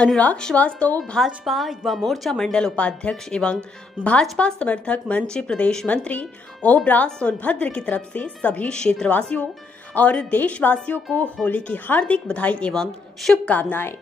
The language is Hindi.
अनुराग श्रीवास्तव, भाजपा युवा मोर्चा मंडल उपाध्यक्ष एवं भाजपा समर्थक मंच प्रदेश मंत्री ओबरा सोनभद्र की तरफ़ से सभी क्षेत्रवासियों और देशवासियों को होली की हार्दिक बधाई एवं शुभकामनाएँ।